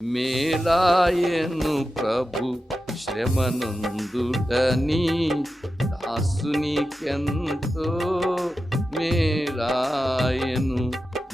మేలాయను ప్రభు శ్రమనుందుటని దాసునికెంతో మేలాయను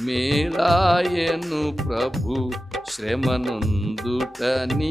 మేలాయను ప్రభు శ్రమనుందుటని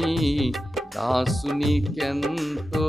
దాసునికెంతో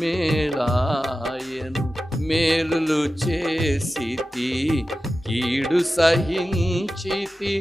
మేలాయను మేలులు చేసితి కీడు సహించితి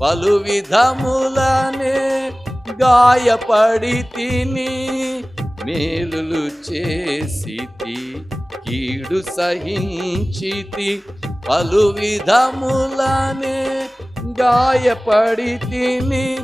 పలు విధములనే గాయపడి తిని మేలులు చేసితి కీడు సహించితి పలు విధములనే గాయపడి తిని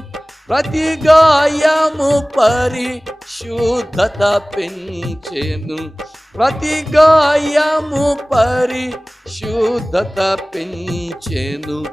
ప్రతి గాయము పరిశుద్ధత పెంచెను. ప్రతి గాయము శుద్ధత పెంచెను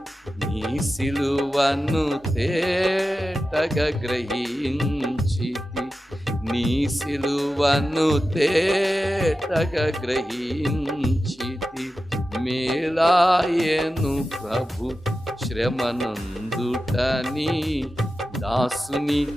నీ సిలువను తేటగ గ్రహించితి. నీ సిలువను తేటగ గ్రహించితి. మేలాయను ప్రభు శ్రమనందుటని దాసుని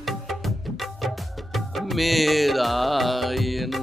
మేరాయను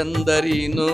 ఎందరినో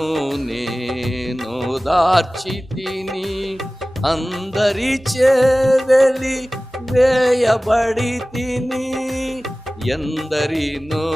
నేను దార్చితిని అందరి చేవెలి వేయబడి తిని ఎందరినో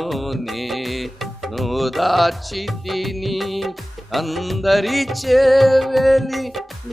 నేను దార్చితిని అందరి చేవెలి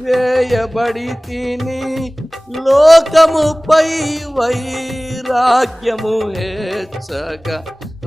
వేయబడి తిని లోకముపై వైరాగ్యము హెచ్చగా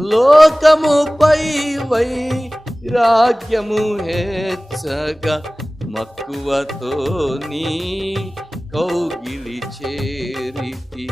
లోకముపై వైరాగ్యము హెచ్చగా మక్కువతో నీ కౌగిలి చేరితి.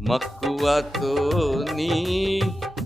మక్కువతో నీ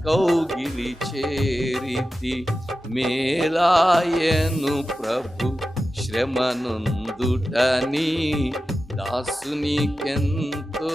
కౌగిలి చేరితి. మేలాయను ప్రభు శ్రమనుందుటని దాసునికెంతో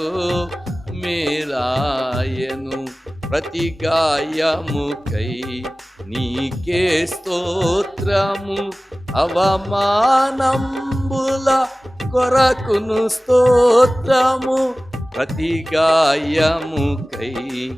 మేలాయను ప్రతి గాయముకై నీకే స్తోత్రము. అవమానంబుల కొరకును స్తోత్రము. ప్రతి గాయముకై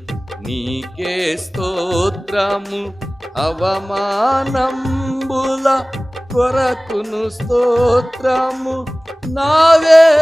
నీకే స్తోత్రము. అవమానంబుల కొరకును స్తోత్రము. నావే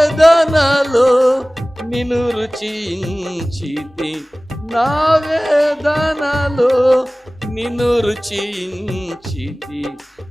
నిన్ను రుచించితి నా వేదనలో నిన్ను రుచించితి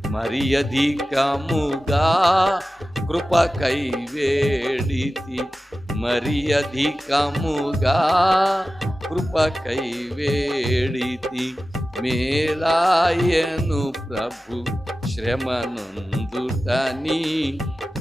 మరి అధికముగా కృపకై వేడితి. మరి అధికముగా కృపకై వేడితి. మేలాయను ప్రభు శ్రమనుందుటని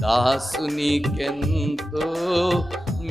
దాసునికెంతో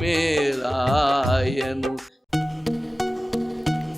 మేలాయను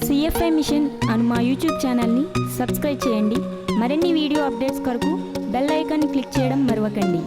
సిఎఫ్ఐ మిషన్ అను మా యూట్యూబ్ ఛానల్ని సబ్స్క్రైబ్ చేయండి. మరిన్ని వీడియో అప్డేట్స్ కొరకు బెల్ ఐకాన్ క్లిక్ చేయడం మరవకండి.